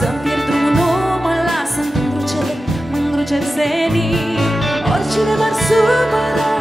Să-mi pierd drumul, nu mă las Îmi îngruce, mă îngruce senii Oricine m-ar supăra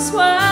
swell.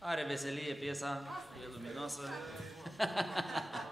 Are veselie piesa, e luminoasă.